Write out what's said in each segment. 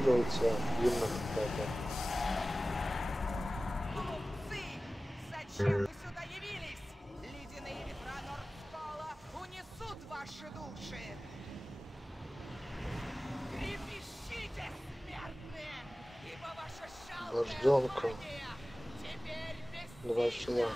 скидывается гимна какая-то. Глупцы! Зачем вы сюда явились? Ледяные ветра Нордскола унесут ваши души! Трепещите, смертные! Ибо ваша шалкая Дождёнка. магия теперь Два чела.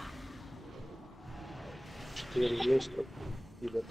Четыре есть. Пилят.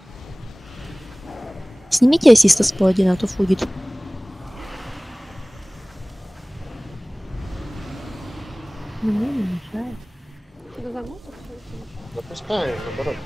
Снимите ассиста с паладина, а то фугит. Мне не мешает. Тебя загнуться все это? Запускаем, наоборот.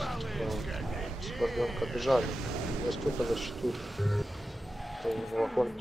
Скорбенка бежали. Я столько защиту. То его вторжение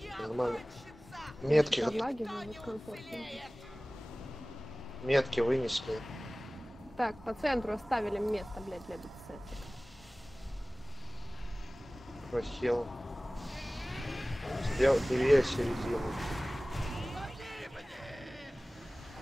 не Нормально. Метки, метки вынесли. Так, по центру оставили место, блядь, для бицепса. Прохил. Сделал левее середину.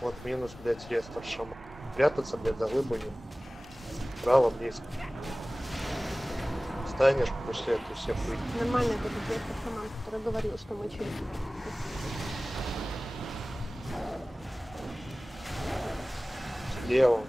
Вот минус, блядь, рестор шама. Прятаться, блядь, за глыбами. Право, близко. Станешь после этого всех выйти. Нормально это бицепс шаман, который говорил, что мы через... Слева.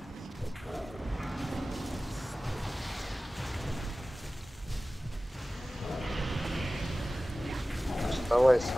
Оставайся.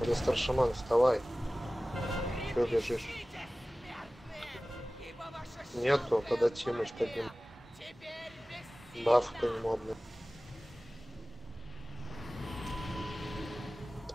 Рестор шаман, вставай. Че лежишь? Ибо ваша Нету, тогда Тимыч подним. теперь бессильна! Баф по нему обним.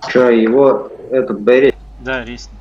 Че, его этот Берри Да, ресни.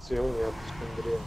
Сил нет, Андрей.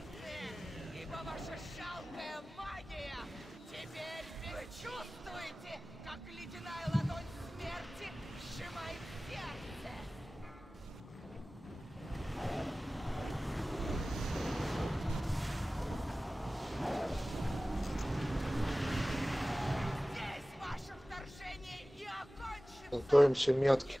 Готовимся метки.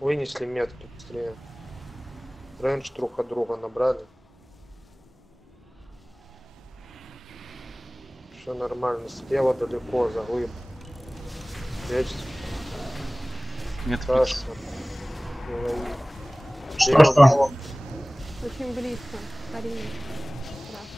Вынесли метки быстрее. Рейндж друг от друга набрали. Все нормально. Слева далеко, за глыб. Прячься, Нет, страшно. Что, что? Очень близко. Страшно.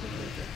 пиздец.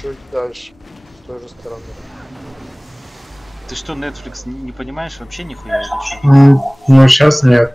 Чуть дальше. С той же стороны. Ты что, Netflix, не, не понимаешь вообще нихуя Ну, сейчас нет.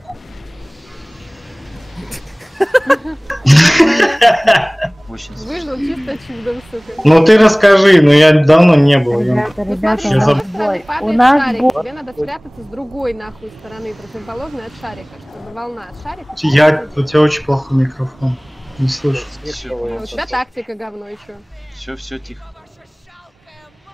Очень смешно. Выжил чисто чудом, сука. Ну ты расскажи, но я давно не был. Я- Ребята, Ну, Я заб- У нас шарик, бой. тебе надо спрятаться с другой нахуй стороны, противоположной от шарика, чтобы волна от шарика... Я, у тебя очень плохой микрофон. Не слышу. Ну, у тебя тактика говно чё? Все, все тихо.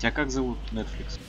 Тебя как зовут, Netflix?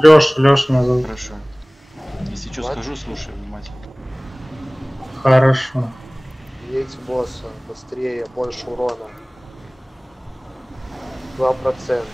Леша, Леша назову. Хорошо. Если что скажу, слушай внимательно. Хорошо. Бейте босса. Быстрее, больше урона. 2%.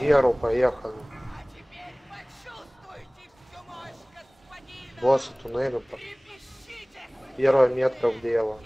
Геру, поехали. А теперь почувствуйте всю мощь господина! Босса Трепещите, Первая метка влево.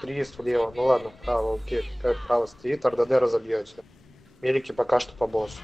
Приз влево. Ну ладно, вправо, окей. Как вправо стоит, РДД разобьете. Мелики пока что по боссу.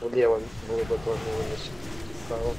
Влево было бы тоже вынести. Вправо.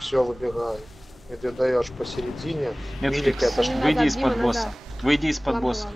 Все, выбегай. И ты даешь посередине. Мелики это ж выйди из-под босса. Выйди из-под босса.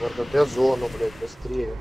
в РДД зону, блядь, быстрее.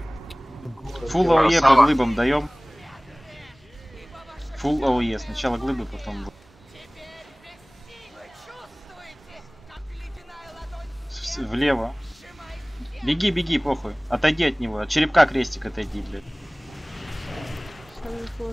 Фул АОЕ по глыбам даем. Фул АОЕ. Сначала глыбы, потом... Влево. Беги, беги, похуй. Отойди от него. От черепка крестик отойди, блядь.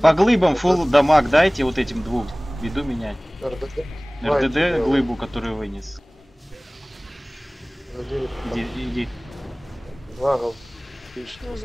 По глыбам фул дамаг дайте вот этим двум. Веду менять. РДД. РДД глыбу, которую вынес. Иди, иди.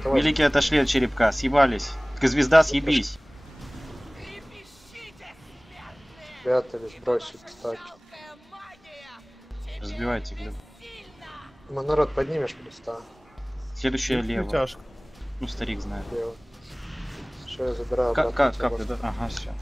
Великие отошли от черепка, съебались. Так звезда, съебись. Спрятались, бросили магия! Разбивайте, блин. Ну, народ, поднимешь просто. Следующее лево. Притяжка. Ну, старик знает. Лево. Что я забираю? Как, как, как, да? Ага, все.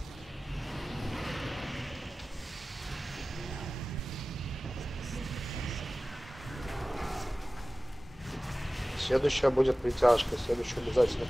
Следующая будет притяжка, следующая обязательно.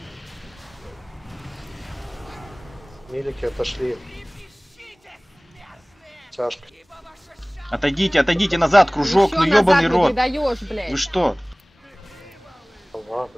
Милики отошли. Тяжко. Отойдите, отойдите назад, кружок, Ещё ну ебаный не рот. даешь, блядь. Вы что? Ага,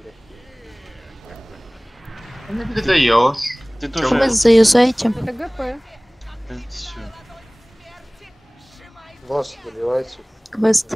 блин. Ты даешь. Ты Квест тоже... заюзайте. Это ГП. Все. Босс добивайте. Квест.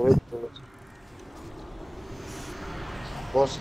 Босс.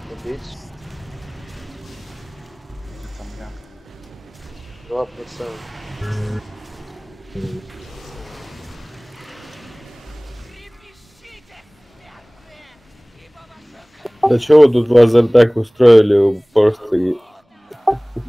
Там, бля. Два процента. Да чего вы тут лазертак устроили просто? и-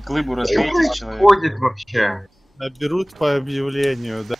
Глыбу разбейте, человек. Ходит вообще. Наберут по объявлению, да.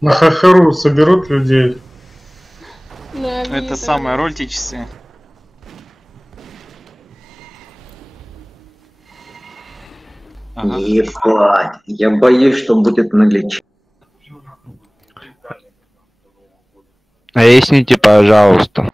На хахару соберут людей. Это самое, рольте часы. Ага. Ебать, я боюсь, что будет наличие. Поясните, пожалуйста.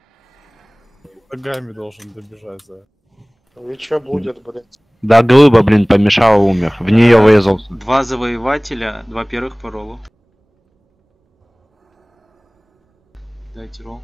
Ногами должен добежать за. Ну и чё будет, блин? Да глыба, блин, помешала, умер. В нее врезался. Два завоевателя, два первых по роллу. Дайте ролл.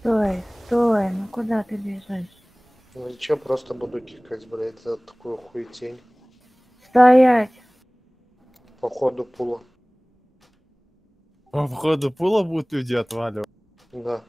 Стой, стой, ну куда ты бежишь? Ну и чё, просто буду кикать, блядь, за такую хуетень. Стоять! По ходу пула. По входу пула будут люди отваливать. Да.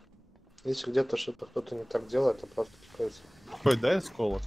Если где-то что-то кто-то не так делает, это просто кикается. Какой, да, осколок?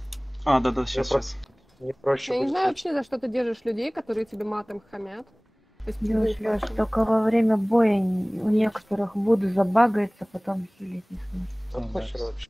А, да-да, сейчас, про- сейчас. Не проще Я не знаю вообще, за что ты держишь людей, которые тебе матом хамят. То есть вашим. только во время боя у некоторых буду забагается, потом хилить не сможешь. Да да. вообще.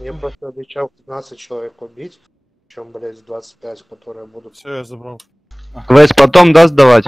Мне просто обещал 15 человек убить, чем, блядь, 25, которые будут. Все, я забрал. Квест потом, да, сдавать?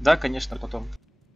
Да, конечно, потом.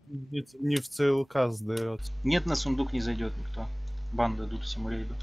Не, не в ЦЛК сдается. Нет, на сундук не зайдет никто. Банды идут всему рейду.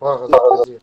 Ага, заходи.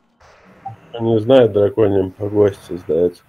Не знаю, драконьим по гости сдается.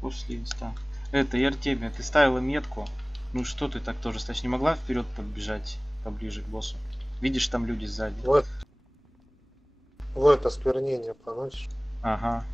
После инста. Это, и Артемия, ты ставила метку. Ну что ты так тоже стоишь? Не могла вперед подбежать поближе к боссу? Видишь, там люди сзади. Вот. Вот осквернение поносишь. Ага.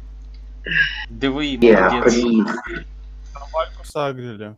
ДВИ, Я молодец. при... Вальку сагрили.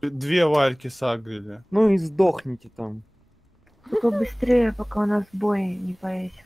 Две вальки сагрили. Ну и сдохните там. Только быстрее, пока у нас бой не повесит.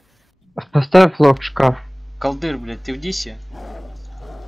Поставь лог в шкаф. Колдыр, блядь, ты в дисе?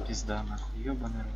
Пизда, нахуй, ёбаный рот.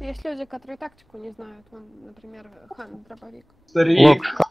Есть люди, которые тактику не знают. Вон, например, хан дробовик. Старик. Лог в шкаф.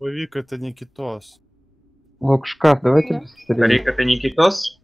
Вик это не китос. Лог в шкаф, давайте Да. быстрее. Старик, это не китос? Чё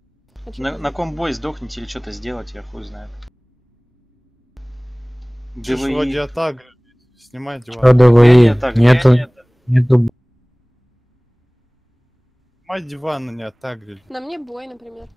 На, на ком бой сдохните или что-то сделать, я хуй знает. ДВИ. вроде атак. Снимайте вальки. Не, ДВИ? Нету, не, не. нету. Снимать диваны не оттагрили. На мне бой, например.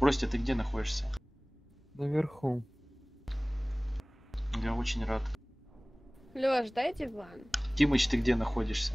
Бросьте, ты где находишься? Наверху. Я очень рад. Лёш, дай диван. Тимыч, ты где находишься?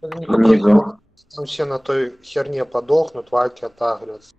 Внизу. Там все на той херне подохнут, вальки отагрятся.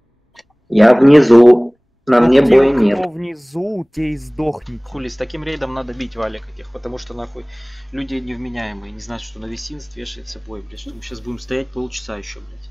Я внизу. На мне Вот те, боя кто нет. внизу, те и сдохните. Хули, с таким рейдом надо бить валик этих, потому что нахуй люди невменяемые, не знают, что на весинств вешается бой, блядь, что мы сейчас будем стоять полчаса еще, блядь.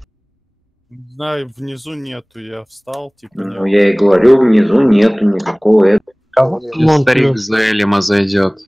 Не знаю, внизу нету. Я встал, типа, Ну, нет. я и говорю, внизу нету никакого этого. Кого Старик плюс? за Элима зайдет.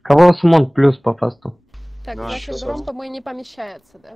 Кого Смон плюс по фасту? Так, Да, значит, щас Гром, по-моему, не помещается, да?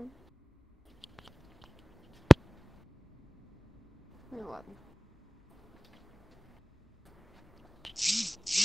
Ну ладно.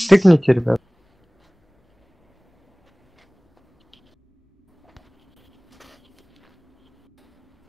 Тыкните, ребят.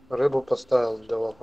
Рыбу поставил давай.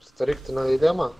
Старик, ты на Вильяма?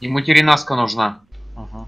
Ему теренашка нужна. Ага.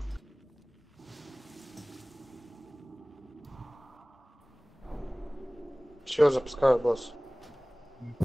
Все, запускаю, босс.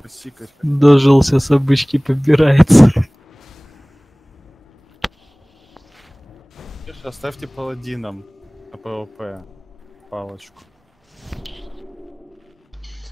Посикать. Дожился, с обычки побирается. Оставьте паладинам на ПВП палочку.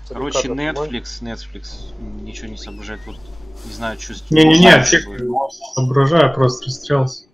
Короче, Netflix, Netflix ничего не соображает. Вот не знаю, что с Не-не-не, соображаю, просто растерялся.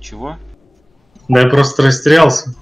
Чего? Да я просто растерялся.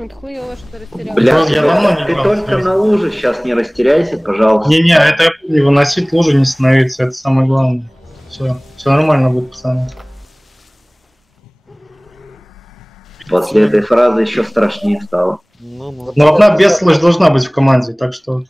Вот хуёво, что растерялся. Бля, я давно не ты только на луже сейчас не растеряйся, пожалуйста. Не-не, это я помню, выносить лужи не становиться, это самое главное. Все, все нормально будет, пацаны. После этой фразы еще страшнее стало. Ну, ну. Но одна бестолочь должна быть в команде, так что...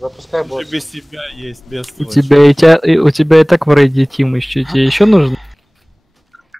Запускай, босс. без тебя есть У бестолочь. тебя и, тя- и- у тебя и так в рейде Тим еще. Тебе еще нужно?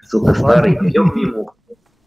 Сука, старый, идем ему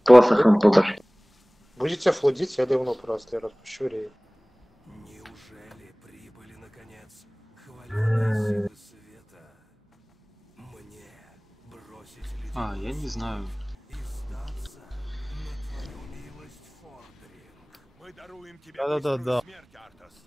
посохом по башке. Будете флудить, я ливну просто, я распущу рейд. Неужели прибыли наконец? Хваленые силы света. Мне бросить А, я не знаю. и сдаться на твою милость, Фордринг. Мы даруем тебе Да-да-да-да.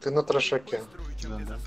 Ты на трошаке. Да, да.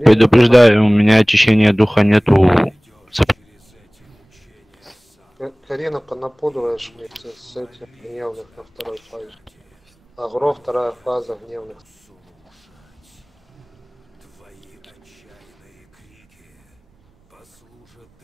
Предупреждаю, у меня очищения духа нету. Карина, понапудываешь вместе с этим гневных на второй фазе. Агро, вторая фаза гневных.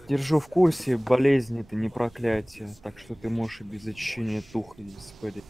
Держу в курсе, болезни это не проклятие, так что ты можешь и без очищения духа спалить.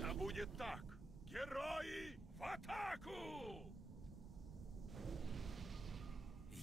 Да будет так! Герои в атаку!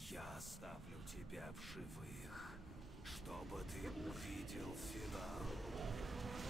Я оставлю тебя в живых, чтобы ты увидел финал.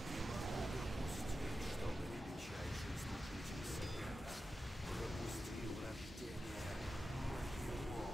Не могу допустить, чтобы величайший служитель света пропустил рождение моего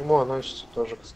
мира. Чему относится тоже, кстати.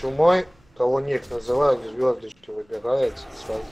Чумой, кого ник называют, звездочки выбегает сразу.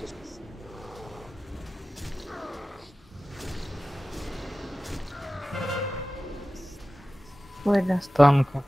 Ой, да. Станка.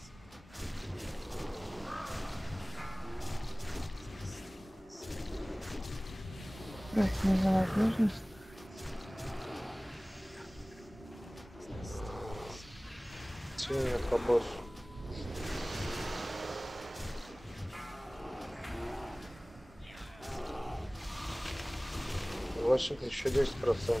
10%.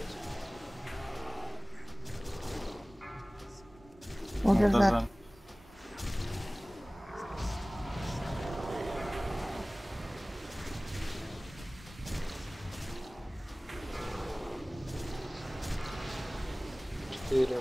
Уже ну, да. Четыре.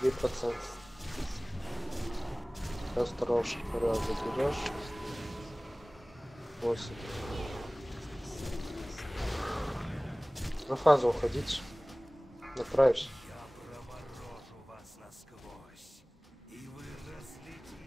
Три процента. Осторожно, раз заберешь. Фазу уходить. Направишься.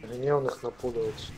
Гневных напугивать.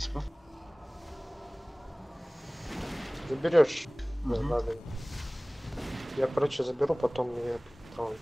Диспо? Заберешь. Да, Мгм. надо. Я, короче, заберу, потом мне там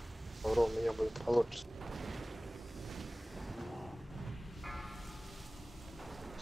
Авро у меня будет получше.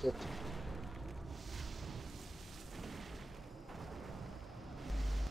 Нет.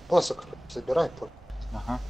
Посох забирай, по. Ага.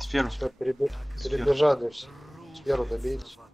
Сферу. Все, перебежали все. Сферу добейте.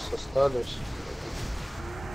Просто остались.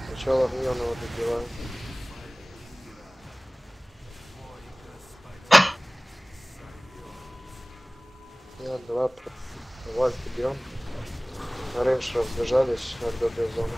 Сначала гневного добиваем. Я два про- Вальки бьем. На рейндж разбежались от доброй зоны.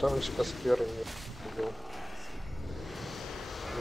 Там еще скверы не был.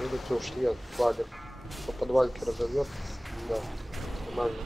Видите, ушли от Валик. По подвальке разовьет. Да, нормально.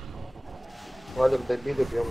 Валик добили, бьем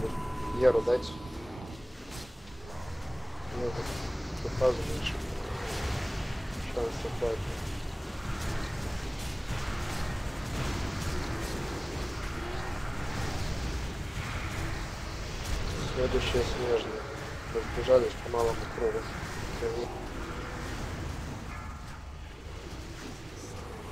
Еру дайте. Фазу меньше. Шансов хватит. Следующие снежные. Разбежались по малому кругу.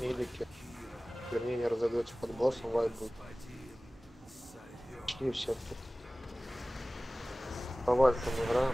Милики. Вернее, не разобьете под боссом, вайп будет. Шли все тут. По вальпам игра.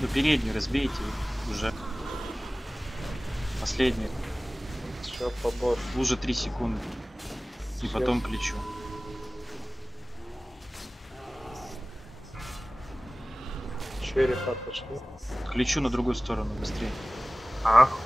Ну передний разбейте уже. Последний. Все. Уже 3 секунды. И потом плечу. Черепа пошли. Ключу на другую сторону, быстрее. Ах.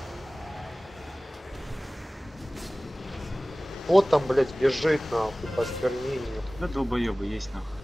Вот там, блядь, бежит нахуй по сквернению. Да долбоебы есть нахуй.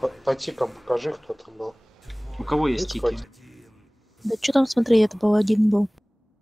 По, по тикам покажи, кто там был. У кого есть Есть тики? хоть? Да что там, смотри, это был один был.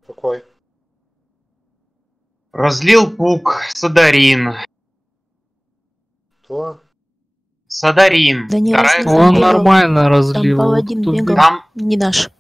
Какой? Разлил пук Садарин. Кто? Садарин. Да не Вторая разлил, Он бегал. нормально разлил. Там паладин Тут бегал. Там, Не наш.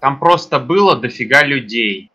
там просто было дофига людей.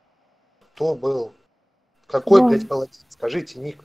Кто был? Какой, Ну. блядь, паладин? Скажите, ник.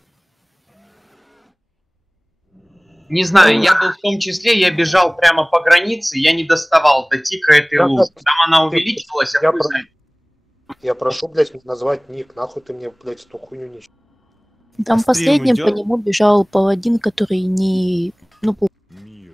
Не знаю, я был в том числе, я бежал прямо по границе, я не доставал до тика этой Да, лузы. Там она увеличилась, а Я хуй про- знает. Я прошу, блядь, назвать ник. Нахуй ты мне, блядь, эту хуйню не Там А последним по нему бежал паладин, который не... Ну, пу-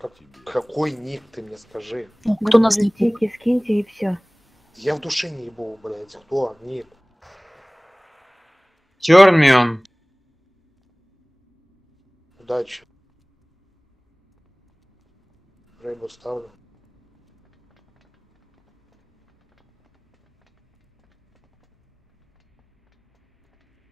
Как- Какой ник ты мне скажи? ну, кто нас не Тики скиньте и все. Я в душе не ебу, блядь. Кто? Ник. Термион. Удачи. Рейбу ставлю.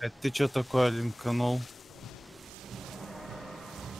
Это ты чё такое линканул?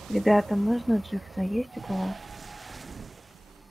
Ребята, можно джипса? Есть у кого?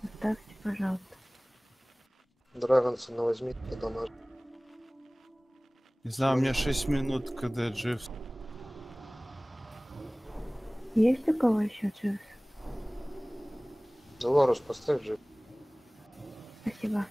Оставьте, пожалуйста. Драгонсона возьми, тогда наш. Не знаю, у меня 6 минут, когда джив. Есть у кого еще джипс? Долорус поставь же. Спасибо.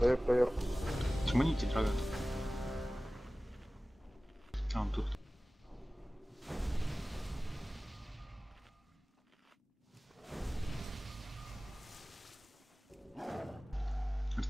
Дай проверку. Шманите, драга.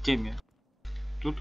Артемия. Тут?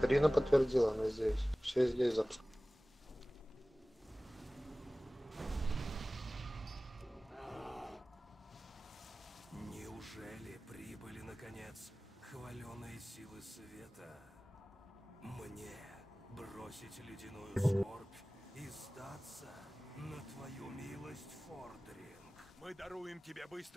Карина подтвердила, она здесь. Все здесь запуск.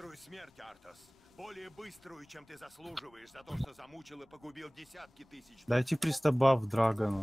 Быструю смерть, Артас. Более быструю, чем ты заслуживаешь за то, что замучил и погубил десятки тысяч. Дайте пристабав Драгону.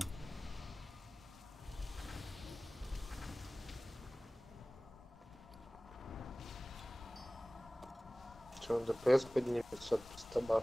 Че, ДПС поднимется от стабар.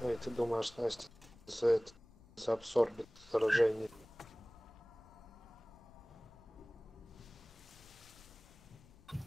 Ну и ты думаешь, Настя, за это, за абсорбит заражение.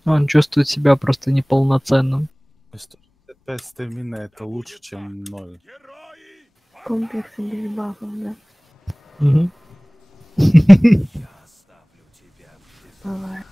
Он чувствует себя просто неполноценным. 165 стамина это лучше, чем 0. Комплексы без бафов, да? Мгм. Я оставлю тебя в жизни, Бывает.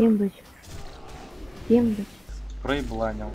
Тембыч. Тембыч. Проебланил.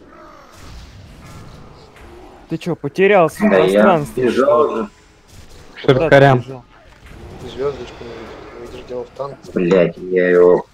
Ты чё, потерялся в Да я пространстве? бежал ты Ширкарям. звездочку не видишь. Видишь дело в танке. Блять, я его...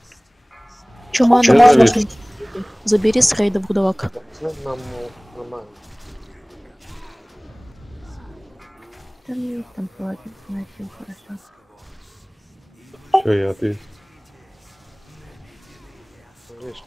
Чё можно говоришь? что-нибудь? Забери с рейда вурдалак. Ну, нам ну, нормально. Там есть там хватит, носил хорошо. Все, я ответил. Видишь?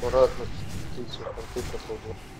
Аккуратно, птицу, конты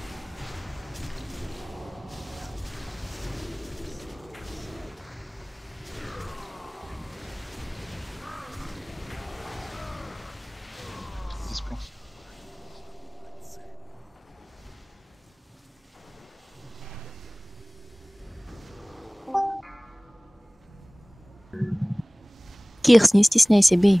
Кирс, не стесняйся, бей.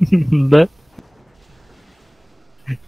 Да?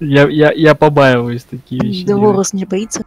Я, я, я побаиваюсь такие вещи. Деворус не боится.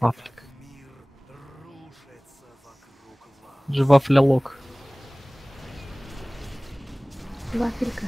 Африка. Живафлялок. Вафелька.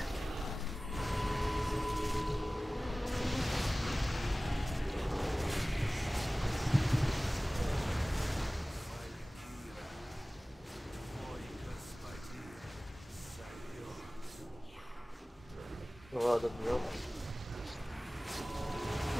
Ну ладно, бьем.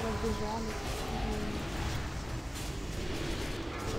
Разбежались.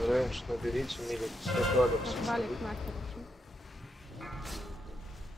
Рейндж наберите, мили. Снайпрадом. Валик нахер.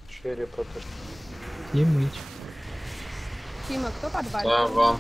Черри против. Тимыч. Тима, кто подвалит? Слава.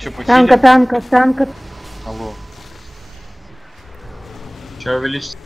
Че, Танка, танка, танка. Алло. Че увеличить?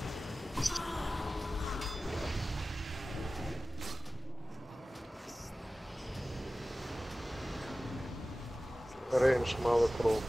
Рейндж мало круг.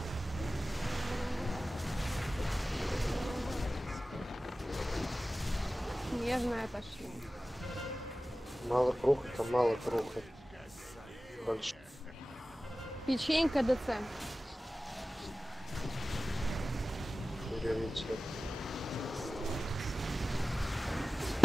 Нежная пошли. Мало круг, это мало круг. Большой. Печенька ДЦ.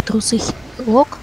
Трусы лок.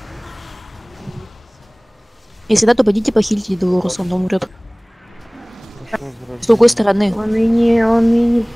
Если да, то пойдите похилите Деворуса, он умрет. С другой стороны, Он и не, он и не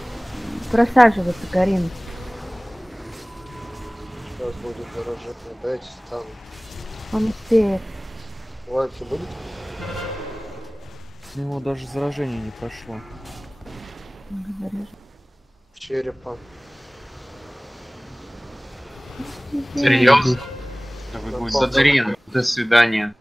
просаживается, Карин. Сейчас будет заражение. Дайте стан. Он успеет. Вальки будет? У него даже заражение не прошло. В черепа. Серьезно? Да вы будете... Садрин, до свидания.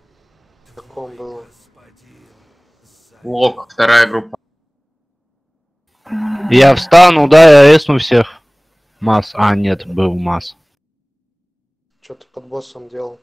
В каком было? Лок, вторая группа. Я встану, да, я эсну всех. Масс. А, нет, был масс. Что ты под боссом делал?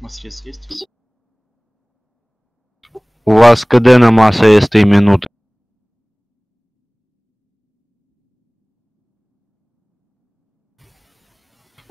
У вас средств есть? У вас КД на масса есть 3 минуты.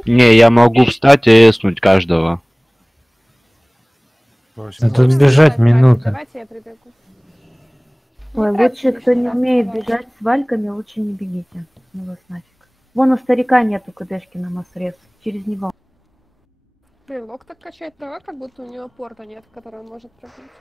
Не, я могу встать и эснуть каждого. Это бежать минуты. Давайте я прибегу. Ой, лучше, кто не умеет бежать с вальками, лучше не бегите. Ну вас нафиг. Вон у старика нету КДшки на массрез. Через него. Прилог так качает права, как будто у него порта нет, который он может пробить.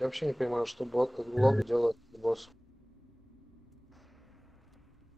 Я вообще не понимаю, что бот, лог делает босс.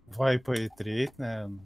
Вайпа и треть, наверное.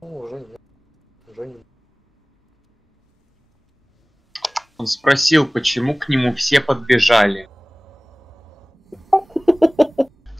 Ну, уже нет. Уже не. Он спросил, почему к нему все подбежали.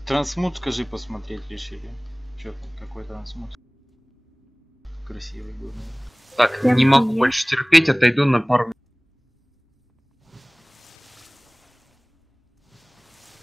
Трансмут, скажи, посмотреть решили. Чё, какой трансмут? Красивый был. Так, Всем не могу привет. больше терпеть, отойду на пару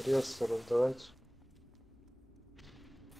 Рессы раздавайте.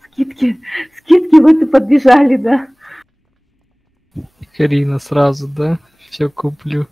Скидки. Скидки вот и подбежали, да? Карина сразу, да? Все куплю.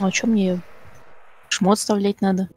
ну а чё мне шмот вставлять надо?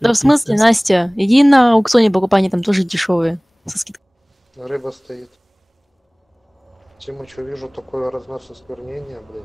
Да в смысле, Настя, иди на аукционе покупай, они там тоже дешевые. Со скидкой. Рыба стоит. Тиму, что вижу, такое разнос осквернения, блядь.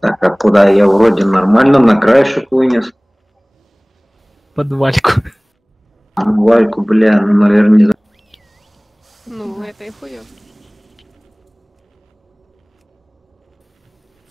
Так, а куда я вроде нормально на краешек вынес? Под вальку. Ну, Вальку, бля, ну, наверное, не за- Ну, это и хуёв.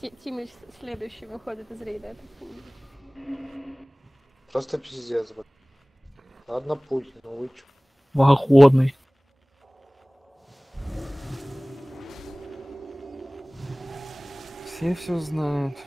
Тимыч следующий выходит из рейда. это хуй. Просто пиздец, блядь. Ладно, Путин, ну вы чё? Богоходный. Все все знают.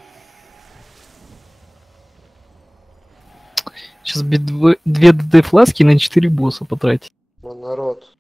Сейчас две, две ДД фласки на 4 босса потратить. Ну, народ.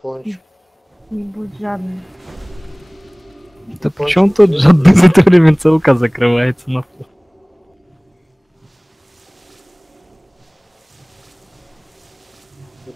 Пончик. Не будь жадным. Да причем тут это время целка закрывается на флаг.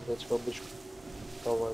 Блять, в обычку. Давай.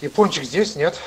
Япончик здесь, нет?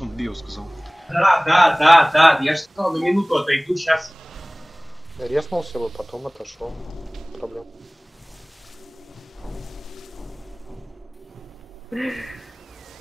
Он био сказал. Да, да, да, да, я же сказал, на минуту отойду, сейчас. Резнулся бы, потом отошел. Проблем.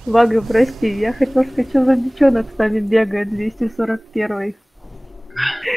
Вага, прости, я хотел сказать, что за бичонок с нами бегает 241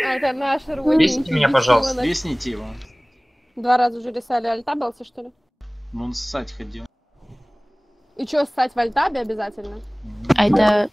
А, это наш Весните рудненький меня, пожалуйста. девчонок. Весните его. Два раза уже рисали альтабелси, что ли? Ну он ссать ходил. И чё, ссать в альтабе обязательно? А это...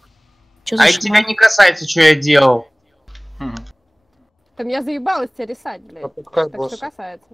Чё за А это тебя не касается, что я делал. Там я заебалась тебя рисать, блядь. Пропускай Так босса. что касается.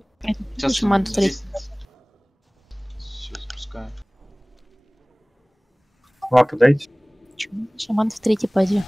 Сейчас Шаман здесь- Все, запускаю. Лапу дайте. Шаман в третьей паде.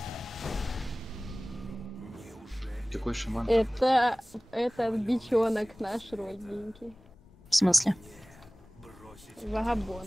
Какой шаман? Это, это бичонок наш родненький. В смысле? Вагабон.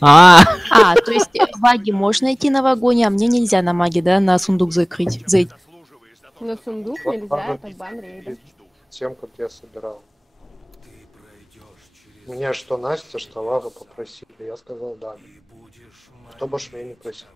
А, А, то есть э, Ваге можно идти на вагоне, а мне нельзя на маге, да, на сундук закрыть. Зайти. На сундук нельзя, это бан рейда. Тем, как я собирал. Меня что Настя, что Вага попросили. Я сказал да. Кто ж меня не просил.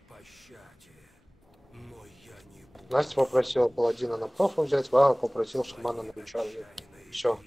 Настя попросила паладина на профу взять, Вага попросил шамана на меча взять. Все.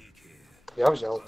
Я взял.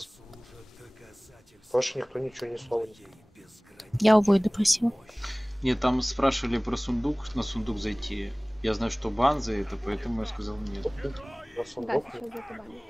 Больше никто ничего ни слова не сказал. Я у Войда просила. Нет, там спрашивали про сундук, на сундук зайти. Я знаю, что бан за это, поэтому я сказал нет. На Да, сундук сейчас за это банят.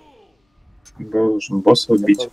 Должен босса убить.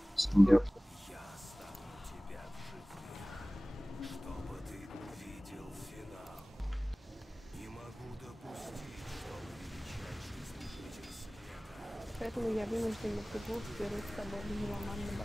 Поэтому я вынужден напрягу первый с тобой в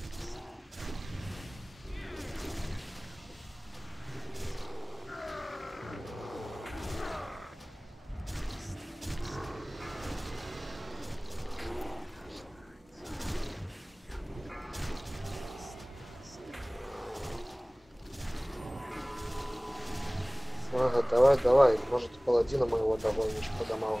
Давай, может паладина моего довольничь по домам.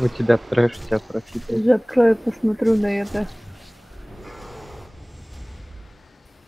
У тебя трэш, тебя профит. Я открою, посмотрю на это.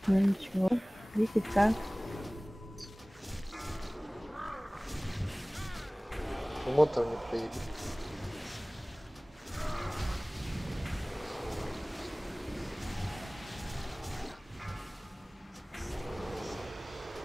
Ну ничего, видите так. Мотор не приедет.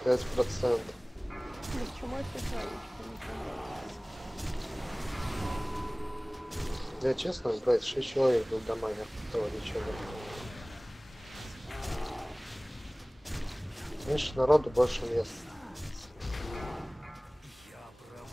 Пять процентов. Я честно, брат, шесть человек был дамагер, того ничего не Меньше народу, больше мест.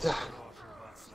Да.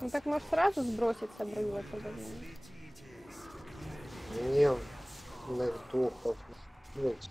Ну так можешь сразу сброситься, брызгать Не, на духов. А Блять.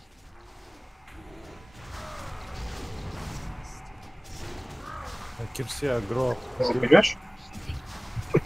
А Кирсе агро. Заберешь?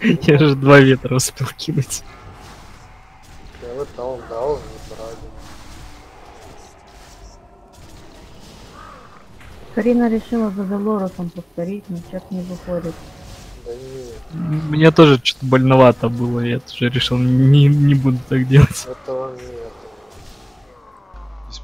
я же два ветра успел кинуть. Я вот дал, дал, не брали. Карина решила за Долоросом повторить, но что-то не выходит. Да не, Мне тоже что-то больновато было, я тоже решил, не, не буду так делать. этого нет.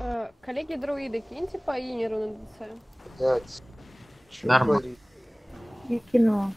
Э, Коллеги-друиды, киньте по инеру на ДЦ. Блять. Нормально. Я кинула.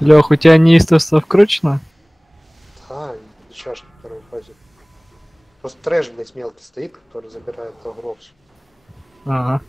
Лех, у тебя неистовство вкручено? Да, и чашки в второй фазе. Просто трэш, блять, мелкий стоит, который забирает агров. Ага.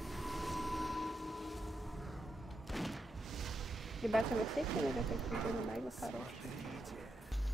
Ребята, вы все кинули какие-то набайвы хорошие?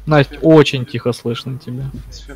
Настя, очень тихо слышно тебя.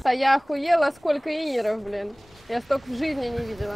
Да я охуела, сколько инеров, блин. Я столько в жизни не видела.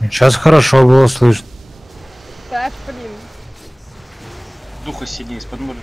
Сейчас хорошо было слышно. Так, блин. Духа сильнее из-под моря.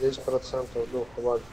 10% духа вальки.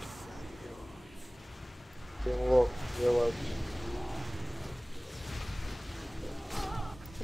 Пинлок, делать.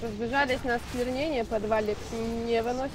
Разбежались на осквернение, подвалик не выносим.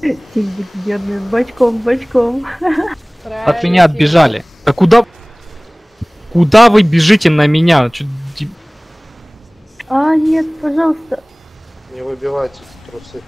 Синдик бедный, бочком, бочком. От меня отбежали. Да куда... Куда вы бежите на меня? Чё, А, нет, пожалуйста. Не выбивайте трусы.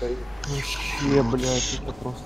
Три- Вообще, блядь, это просто...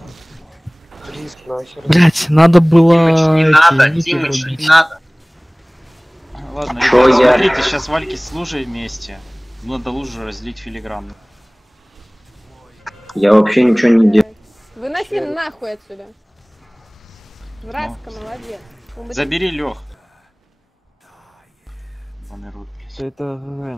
Риск нахер. Блять, надо было... Тимыч, не надо, Тимыч, не надо. Ладно, Что ребята, я? смотрите, сейчас Вальки с лужей вместе. Надо лужу разлить филигранно. Я вообще ничего не делал. Выноси нахуй отсюда. Враска, молодец. Умри. Забери Лех. Это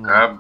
А,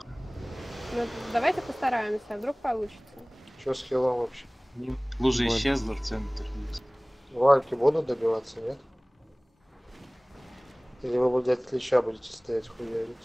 Ну, давайте постараемся, а вдруг получится. Что с хилом вообще? Лужа Вальки. исчезла в центре. Вальки будут добиваться, нет? Или вы, блядь, клеща будете стоять хуярить?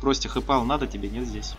Прости, хэпал, надо тебе, нет здесь?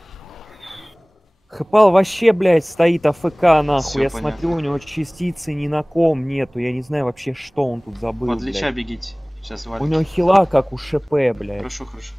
Хэпал вообще, блядь, стоит АФК, нахуй. Всё я понятно. смотрю, у него частицы ни на ком нету. Я не знаю вообще, что он тут забыл, Под лича блядь. бегите. Сейчас У Вальки. него хила, как у ШП, блядь. Хорошо, хорошо.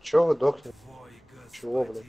Чё вы дохнете? Чего, блядь?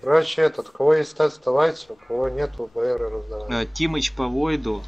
Короче, этот, у кого есть стать, вставайте, у кого нету, БР раздавайте. Э, Тимыч по Войду.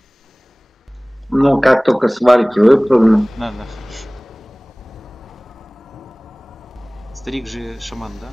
Ну, как только с вальки выпрыгну. На, на, хорошо. Старик же шаман, да?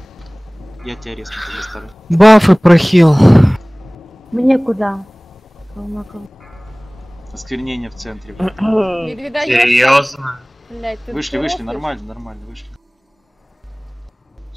Я тебя резко старый. Бафы прохил. Мне куда? Колмаков. Осквернение в центре. Серьезно? Блядь, ты Вышли, вышли, нормально, нормально, вышли.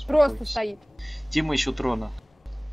Просто стоит. Тимыч у трона.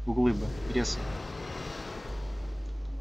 Углы бы, рез.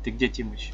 Ты где, Тимыч?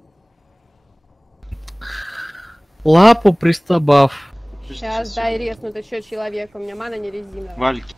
Лапу пристабав. Сейчас дай резнут еще человека, у меня мана не резиновая. Вальки.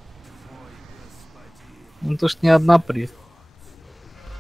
Ну то ж не одна прист.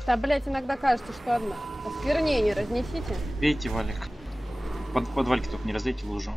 Да, блядь, иногда кажется, что одна. Осквернение разнесите. Бейте, Валик. Под, под Вальки только не разлейте лужу.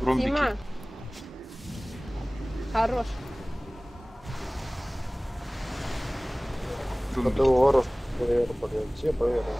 Ромбики. Тима. Хорош. Ромбики.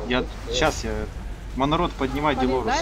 Я... Сейчас я... Монород, поднимай Делорус.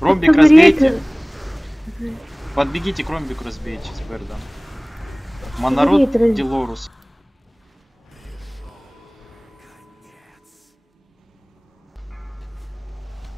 Ромбик разбейте. Подбегите к ромбику разбейте с Берда. Монород Делорус.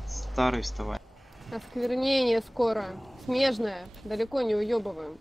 Старый вставай. Осквернение скоро. Смежное. Далеко не уебываем.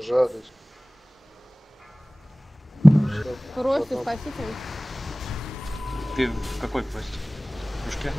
Жадность. Просит, спасите. Ты в какой просить? Пушке?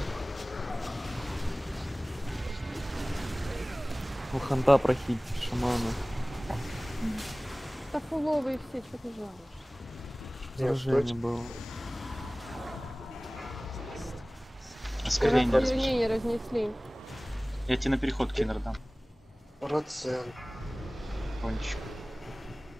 У ханта прохить шамана. Да фуловые все, что ты жалуешь. Заражение было. Осквернение. Осквернение разнесли. Я тебе на переход кинер дам. Процент. Пончик.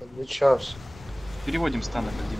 Отличался. Переводим станы один.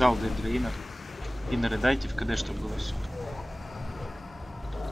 Дал инер. Инеры дайте в КД, чтобы было все.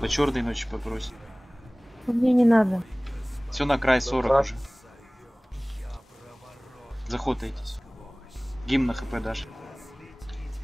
По черной ночи попросит. Мне не надо. Все на край 40 край. уже. Захотаетесь. Гимн на хп дашь.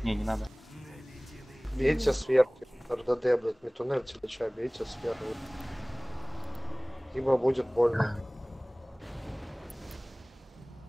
Не, не надо. Бейте сверху. РДД, блядь, не туннель телеча, бейте сверху. Ибо будет больно.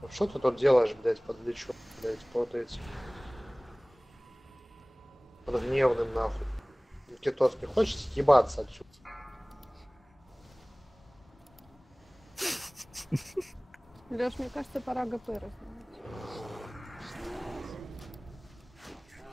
Ну что ты тут делаешь, блядь, под лечу, блядь, под этим? Под гневным нахуй. Не хочешь съебаться отсюда? Леш, мне кажется, пора ГП.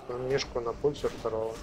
Ну, Мишку на пульсе второго.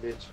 Бейте.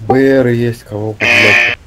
БР есть кого подлять.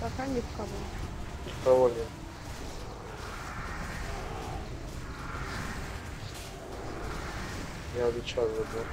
Пока ни в кого. Никого нет. Я сейчас забыл.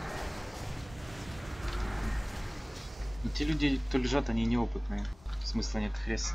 Но те люди, кто лежат, они неопытные. Смысла нет хрест.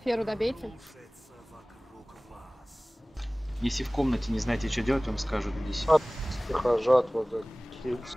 Сферу добейте. Если в комнате не знаете, что делать, вам скажут здесь. Тихо, жатва, да, хильц.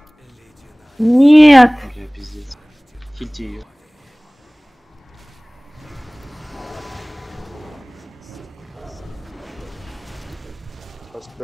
Нет! Бля, пиздец. Хильте ее.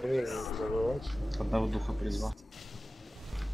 Не забывать. Одного духа призвал.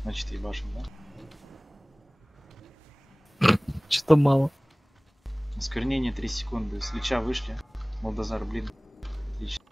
Значит, ебашим, да? Что-то мало. Осквернение 3 секунды. С леча вышли. Молдозар, блин. Отлично.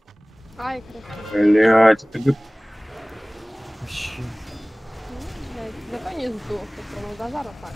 Ай, красиво. Блять, это г- Вообще. Ну, зато не сдох, ты про Молдозара так.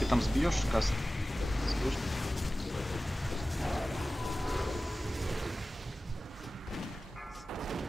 Ты там сбьешь каст? Сбьешь?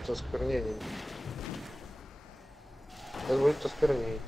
Это осквернение. Это будет осквернение.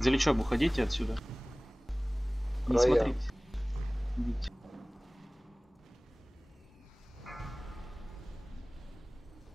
За лечом уходите отсюда. Не Края. смотрите. Идите.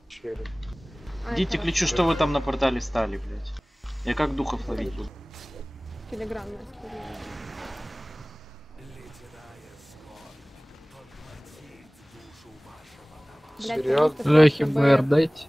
Череп. Ай, Идите к лечу, что вы там на портале стали, блядь. Я как духов ловить буду? Телеграммное Лехи БР дайте.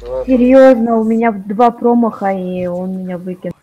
Серьезно, у меня два промаха, и он меня выкинул.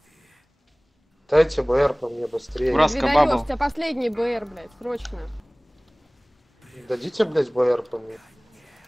Дайте БР по мне быстрее. Ура. Не Раска, даёшь, бабл. у тебя последний БР, блядь, срочно. Дадите, блядь, БР по мне.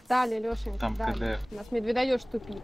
Дали, Лешенька, Там дали. Нас медведоёж тупит.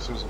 Суза.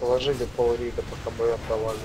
Положили пол рига, пока БР давали.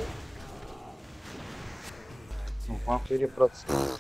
Упал. 4%.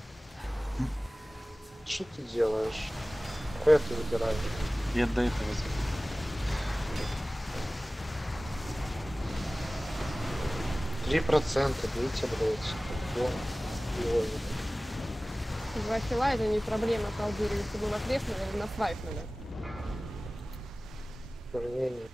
Что ты делаешь? Какой ты выбираешь? Я до этого забыл. Три процента, бейте, блядь. Два хила это не проблема, колдырь. Если бы вас резнули, нас вайфнули. Осквернение.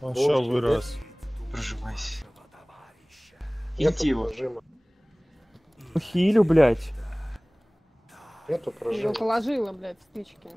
Он что вырос? Проживайся. Нету его. прожима. Ну, Хилю, блядь. Нету Его прожима. положила, блядь, стычки.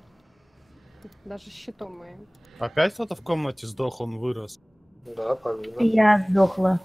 Даже щитом моим. Опять кто-то в комнате сдох, он вырос. Да, Полина. Я сдохла.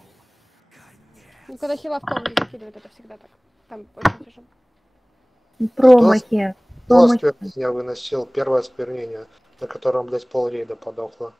Ну, когда хила в комнате закидывают, это всегда так. Там очень тяжело. Промахи. Кто осквернение я выносил? Первое осквернение, на котором, блядь, пол рейда подохло.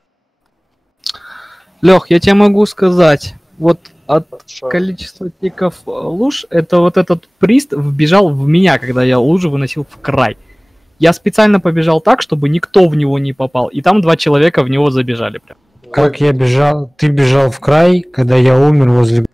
Лех, я тебе могу сказать, вот от Хорошо. количества тиков э, луж, это вот этот прист вбежал в меня, когда я лужи выносил в край. Я специально побежал так, чтобы никто в него не попал, и там два человека в него забежали прям. Как я бежал? Ты бежал в край, когда я умер возле...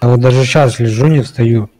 А вот даже сейчас лежу, не встаю.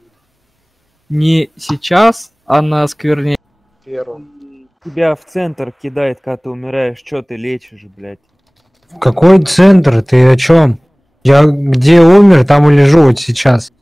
Не сейчас, а на скверне. Первым. Тебя в центр кидает, когда ты умираешь. Чё ты лечишь, блядь? Какой центр? Ты о чем? Я где умер, там и лежу вот сейчас.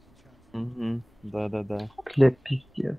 Угу. Да-да-да. Бля, пиздец.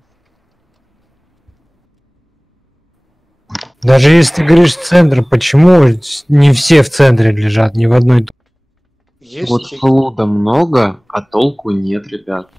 Даже если ты говоришь центр, почему не все в центре лежат, ни в одной... Есть Вот тики. флуда много, а толку нет, ребят.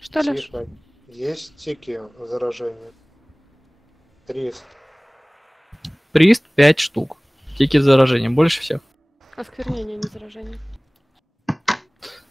Что, Леш? Тихо. Есть тики заражения. 300. Прист 5 штук. Тики заражения, больше всех. Осквернение, не заражение.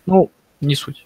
Ну, не суть.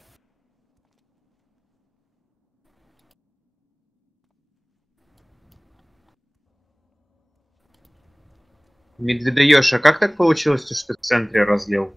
Медведоеша, как так получилось, что ты в центре разлил?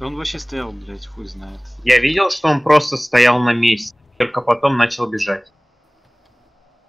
Он вообще стоял, блядь, хуй знает. Я видел, что он просто стоял на месте, только потом начал бежать.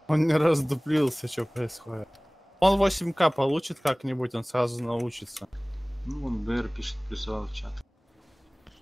Он не раздуплился, что происходит. Он 8к получит как-нибудь, он сразу научится. Ну, он БР пишет, плюсовал в чат.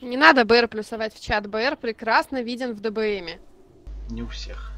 Не надо БР плюсовать в чат. БР прекрасно виден в ДБМе. Не у всех.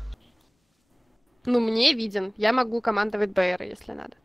Ну, мне виден. Я могу командовать БР, если надо.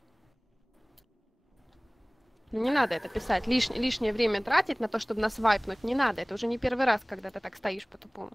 Ну, Не надо это писать. Лиш... Лишнее время тратить на то, чтобы нас вайпнуть. Не надо. Это уже не первый раз, когда ты так стоишь по-тупому.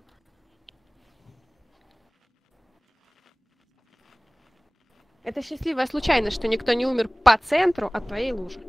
Это счастливая случайность, что никто не умер по центру от твоей лужи.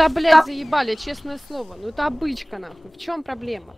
Да, блядь, заебали, честное слово. Ну это обычка, нахуй. В чем проблема?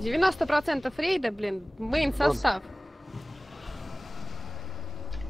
90% рейда, блин, мейн состав.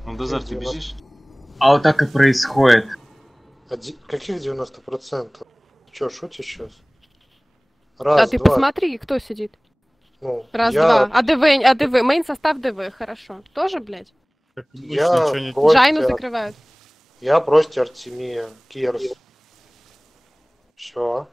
Ну, Дозар, ты бежишь? А вот так и происходит. Оди- Каких 90%? Че, шутишь сейчас? а Раз, ты два. посмотри, кто сидит. Ну, Раз, я- два. АДВ, АДВ, мейн состав ДВ, хорошо. Тоже, блядь? Я Джайну закрывают. Я просто Артемия, Кирс. Все.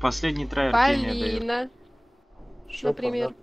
Последний дает. Полина, например.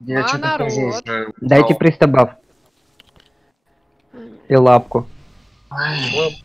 Я А, что-то народ. тоже уже... Дайте пристабав. И лапку. Почему, я-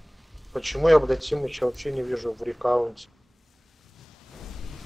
почему я, блядь, Тимыча вообще не вижу в рекаунте?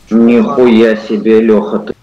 Нихуя себе, Леха, ты.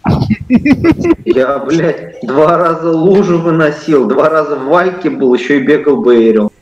Я, блядь, два раза лужу выносил, два раза в вальке был, еще и бегал бейрил.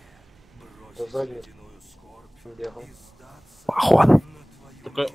Бегал. ОБС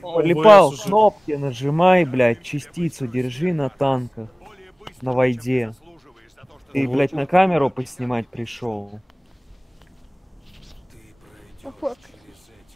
Полипал, кнопки нажимай, блядь, частицу держи на танках, на войде. Ты, блядь, на камеру поснимать пришел.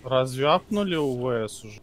Разве апнули УВС уже?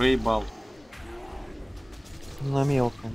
Проебал. На мелком.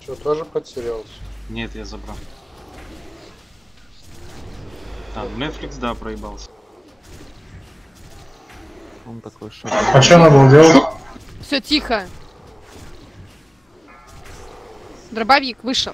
Что, тоже потерялся? Нет, я забрал. Там, Netflix, да, проебался. Он такой шаг. А что надо было делать? Все, тихо. Дробовик вышел.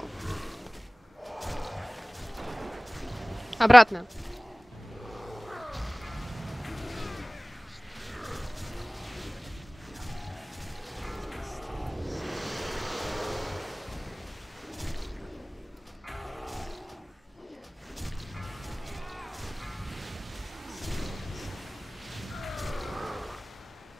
Обратно.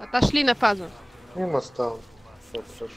Отошли на фазу. Мимо стал. Все, прошу.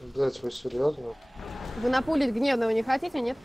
Блять, вы серьезно? Вы напулить гневного не хотите, нет?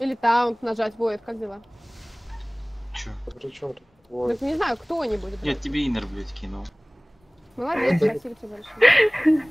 Или таунт нажать воев, как дела? Чё? Да при чем тут? Так не знаю, кто-нибудь, Я блядь. тебе инер, блядь, кинул. Молодец, спасибо тебе большое.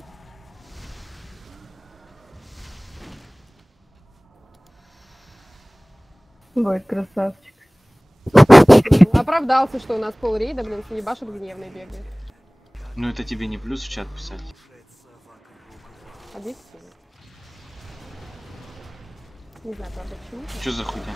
Ой, красавчик. Оправдался, что у нас пол рейда, блин, с ебашит гневный бегает. Ну это тебе не плюс в чат писать. Объективно. Не знаю, правда, почему. Чё за хуйня?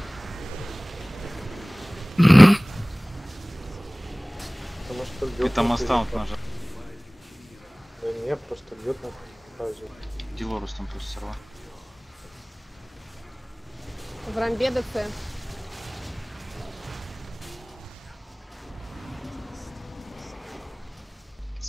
Потому что Ты бьет там переход. нажал. Да не, просто бьет на фазе. Дилорус там просто сорвал. В рамбе ДЦ.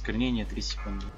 Скорнение 3 секунды.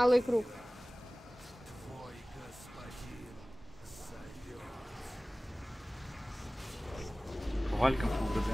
Малый круг. Вальком ФУГД.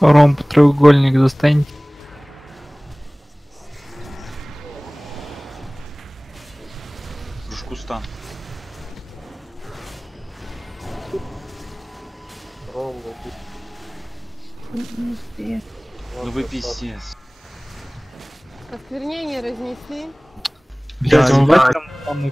Ромб треугольник достаньте.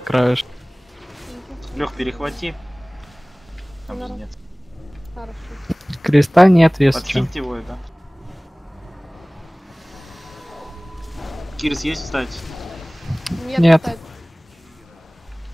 Там самый краеш. Лех, перехвати. Там же нет. Хорошо. Креста нет, вес чё. Подкиньте его это. Кирс есть встать? Нет, Нет. кстати.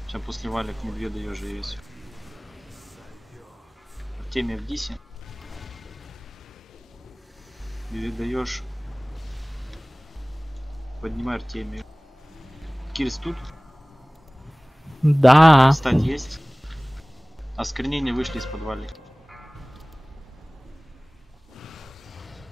Сейчас после валик медведа ежи есть. Артемия в дисе. Передаешь. Поднимай Артемию. Кирс тут? Да. Встать есть? Осквернение вышли из подвала.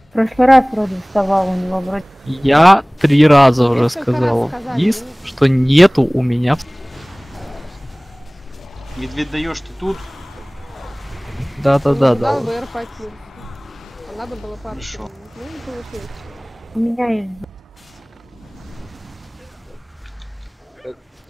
В прошлый раз вроде вставал у него вроде. Я три раза уже Несколько раз сказал. Есть, что нету у меня. в- Медведь даешь ты тут? Да. ВР по киру. А Надо было пару. Ну, не получилось. У меня есть.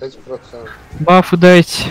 5%. Бафы дайте.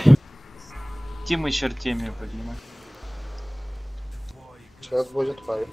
Тимыч Артемию поднимай. Сейчас будет файт.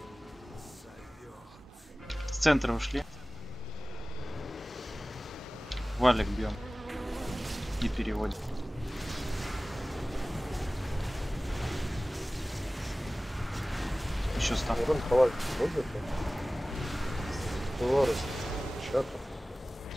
С центра ушли. Валик бьем. И переводим. Еще стан. Урон будет?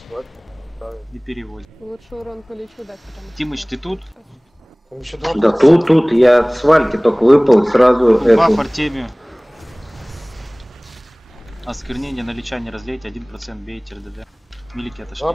Свадьба. И переводим. Лучше урон полечу дать, потому. Тимыч, ты тут? Да тут, тут, я с вальки только выпал и сразу Баф эту. Артемию. Осквернение на лечание разлейте 1% бейте РДД. Милики отошли.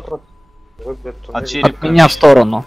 От черепа. От меня в сторону.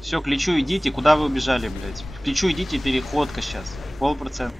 Все, к Личу идите. Куда вы убежали, блядь? К Личу идите, переходка сейчас. Полпроцента.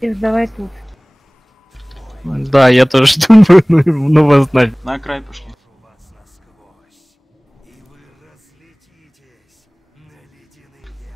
Их давай тут. Да, я тоже думаю, ну, ну вас нафиг. На край пошли.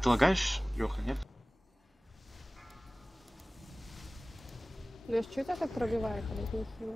Ты лагаешь, Леха, нет? Леш, что тебя так пробивает, сильно?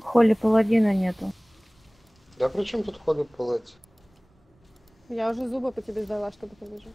Холли паладина нету. Да при чем тут ходы палать? Я уже зубы по тебе сдала, чтобы ты выжил.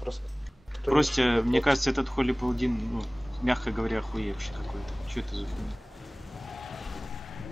Просто. не мне кажется, этот Холли Паладин, ну, мягко говоря, охуевший какой-то. Что это за хуйня?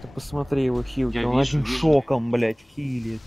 Ты посмотри его хилки, Я он вижу, одним вижу. шоком, блядь, хилит.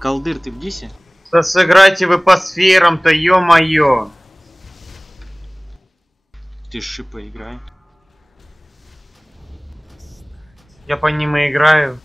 Колдыр, ты в дисе? Да сыграйте вы по сферам-то, ё-моё! Ты с шипа играй. Я по ним и играю.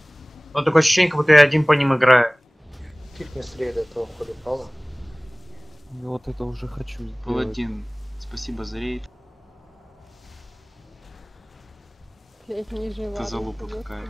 Но такое ощущение, как будто я один по ним играю. Кикни с рейда этого хода пала. Я вот это уже хочу сделать. Паладин, спасибо за рейд. Блядь, не жива. Это залупа какая.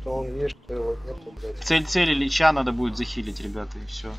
что он есть, что его нету, блядь. Цель цели Лича надо будет захилить, ребята, и все.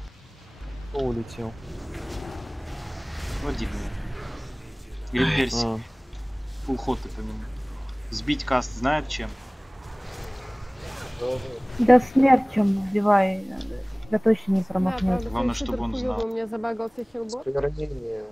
Кто улетел? Вот дивно. Гринперсик. А. Фулл ты по нему. Сбить каст знает чем? Да смерчем вбивай. Да точно не Да, промахнется. правда, Главное, чтобы он знал. У меня забагался хилбот. Сквернение.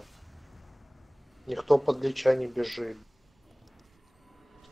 Никто под лича не бежит.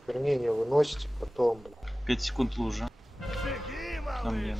Сквернение выносите потом, блядь. 5 секунд лужа. Мне, на мне.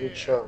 Лича.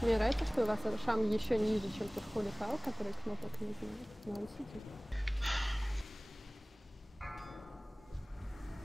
Мне нравится, что у вас шам еще ниже, чем Cow, который кнопок не знает. Наносите.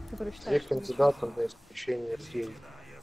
Который Все считает, что кандидаты на исключение.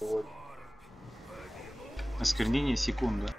Вот. Осквернение секунда.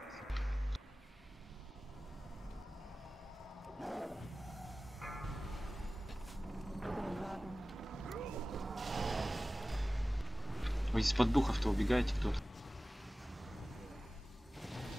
Вы из-под духов-то убегаете кто-то.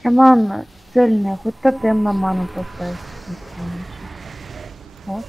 Шаман цельная, хоть тотем на ману поставить. Вот.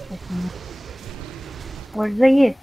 Польза есть.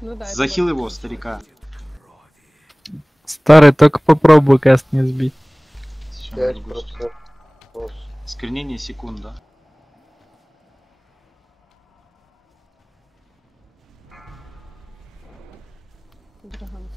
Ну да, Захил его, старика. Старый, только попробуй каст не сбить. Осквернение секунда.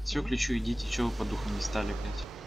Все, ключу, идите, чего вы по духам не стали, блядь.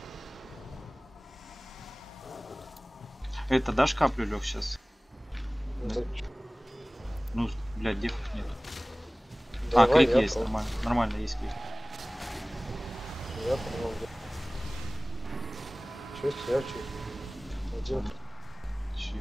Это дашь каплю лег сейчас? Ну, блядь, дефов нет. а, Давай, крик я есть, пробую. нормально. Нормально есть крик. Я понял. Шесть ярче. Один. Чё?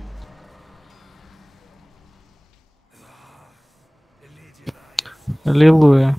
Аллилуйя.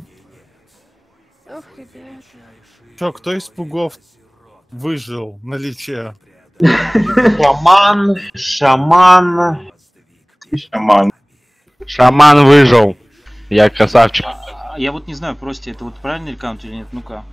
Ох. Чё, кто из пугов выжил на личе? Шаман, шаман. Шаман. Шаман выжил. Я красавчик. А, Я вот не знаю, просто это вот правильный аккаунт или нет? Ну-ка.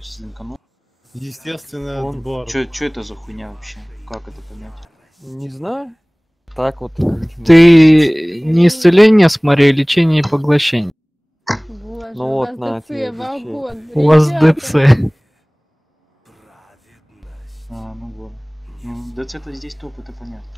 Сейчас линкану. Естественный отбор. Чё, чё это за хуйня вообще? Как это понять? Не знаю. Так вот. Ты не исцеление смотри, а лечение и поглощение. Боже, Ну вот, на ДЦ. У вас. ДЦ. А, ну. Ну, ДЦ то здесь топ, это понятно.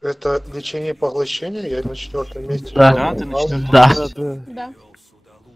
Это лечение и поглощение, я на четвертом месте. Да. Да, ты на четвертом Да. месте? Да.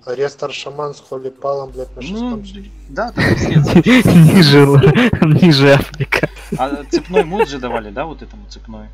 А Рестор шаман с холипалом, блядь, на Ну, шестом. да, там пиздец. Ниже, ниже Африка. А цепной мод же давали, да, вот этому цепной?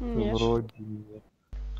Вроде нет.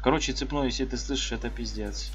Короче, цепной, если ты слышишь, это пиздец.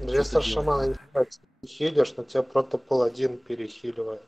Рестор делать? шамана не нравится. Ты хилишь, но тебя протопол один перехиливает.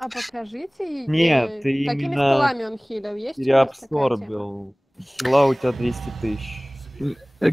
А покажите, Нет, ты какими именно скиллами он хилил? Есть тема? Переабсорбил. Хила у тебя 200 тысяч.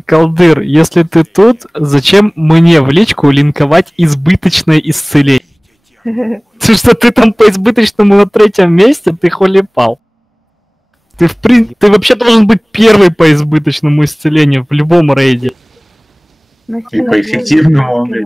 Колдыр, если ты тут, зачем мне в личку линковать избыточное исцеление? Ты что, ты там по избыточному на третьем месте, ты холипал. Ты, в прин... ты вообще должен быть первый по избыточному исцелению в любом рейде. И по эффективному он, блядь,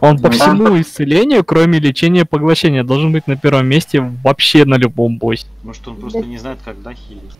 Он по всему исцелению, кроме лечения и поглощения, должен быть на первом месте вообще на любом боссе. Может, он просто не знает, когда хилить.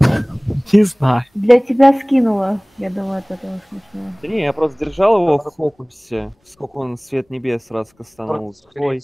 Не знаю. Для тебя скинула. Я думаю, от этого смешно. Да не, я просто держал его в фокусе. Сколько он свет небес раз кастанул. Ой,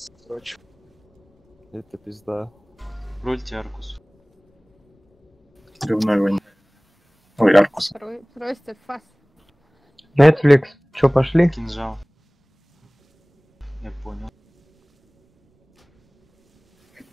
это пизда. Рольте Аркус. Взрывной войны. Ой, Аркус. Про- Просто фас. Netflix, чё, пошли? Кинжал. Я понял.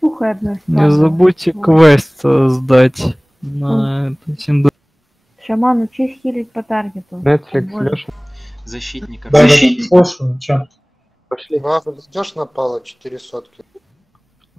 Пуха одна Не забудьте квест э, сдать на эту синду. Шаман, учись хилить по таргету. Netflix, Вот. Лёша. Защитника. Да, слушаю, чё? Пошли. Ваху зайдешь на пало 4 сотки?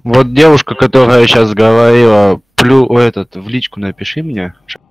Вот девушка, которая сейчас говорила, плю о, этот, в личку напиши мне. Сейчас.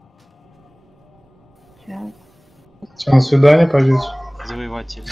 На свидание пойдете? Завоеватель.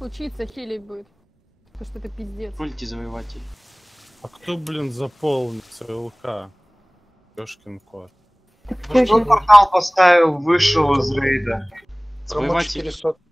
Учиться хилить будет. Потому что это пиздец. Рольте завоеватель. А кто, блин, заполнит ЦЛК? Ёшкин кот. Ну что портал поставил, вышел из рейда. Кому Завоеватель. 4 сотки?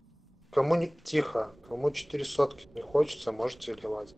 кому не тихо, кому 4 сотки не хочется, можете ливать.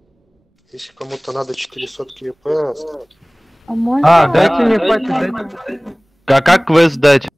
Если кому-то надо 4 сотки ЕП, А. А, дайте мне пати, дайте. А как квест дать?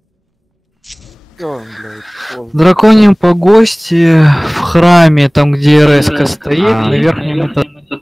Блядь, поздно. В драконьем погосте, в храме, там где РСК стоит, А. на верхнем этаже.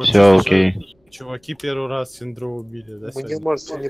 Все, окей. Чуваки первый раз Синдру убили, да? вы не сегодня? можете не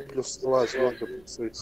воду плюсуйте.